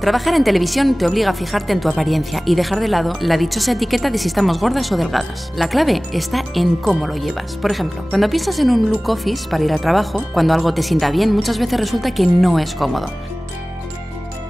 Trabajar en televisión te obliga a fijarte en tu apariencia y dejar de lado la dichosa etiqueta de si estamos gordas o delgadas. La clave está en cómo lo llevas. Por ejemplo, cuando piensas en un look office para ir al trabajo, cuando algo te sienta bien, muchas veces resulta que no es cómodo.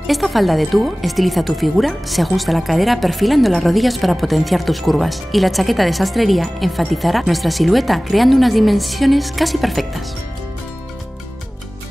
Esta falda de tubo estiliza tu figura, se ajusta la cadera perfilando las rodillas para potenciar tus curvas y la chaqueta de sastrería enfatizará nuestra silueta creando unas dimensiones casi perfectas.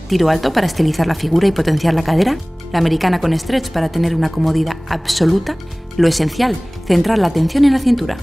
Tiro alto para estilizar la figura y potenciar la cadera la americana con stretch para tener una comodidad absoluta, lo esencial, centrar la atención en la cintura.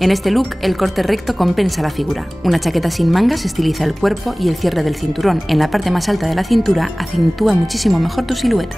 En este look, el corte recto compensa la figura. Una chaqueta sin mangas estiliza el cuerpo y el cierre del cinturón en la parte más alta de la cintura acentúa muchísimo mejor tu silueta.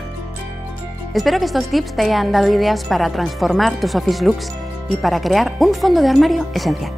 Espero que estos tips te hayan dado ideas para transformar tus office looks y para crear un fondo de armario esencial.